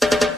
the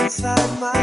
inside my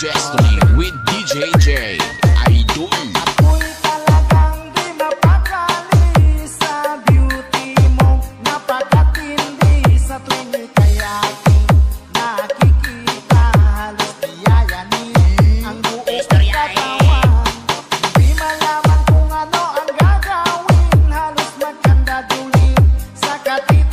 Destiny with DJ J. Idol. Ako'y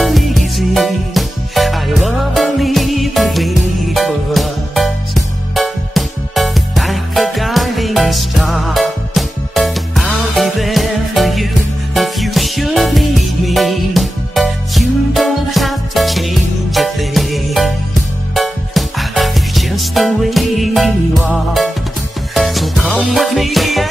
not so easy, I love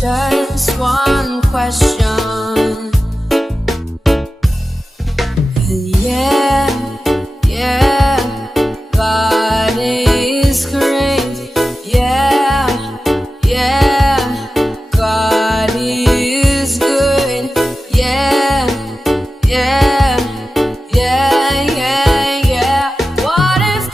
just one question?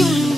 Please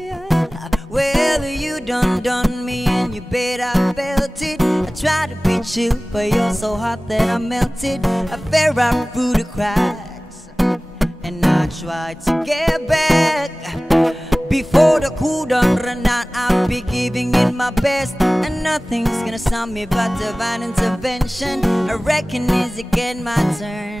on me, but divine intervention. I reckon it's again my turn.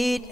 it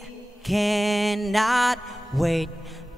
cannot wait.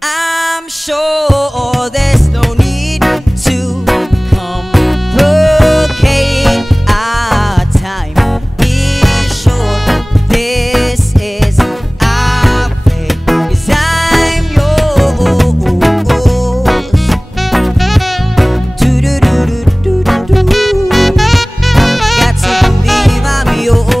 I'm sure there's no need to.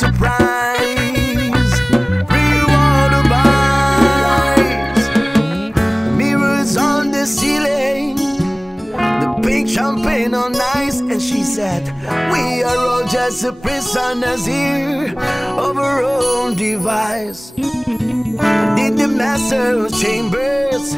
surprise. We wanna buy mirrors on the ceiling, the pink champagne on ice, and she said, We are all just prisoners here of our own device. Did the master chambers?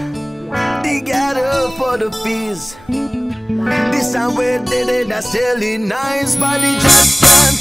They got for the fees. This time they didn't that's really nice, but it just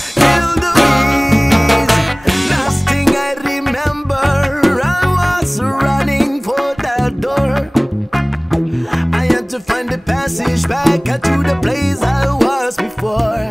back to the place I was before.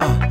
Uh,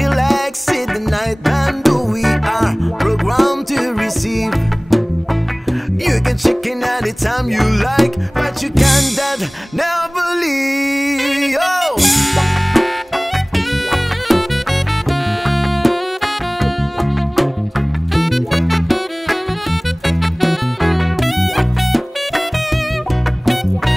relax in the night and we are programmed to receive. You can check in anytime you like, but you can't that never.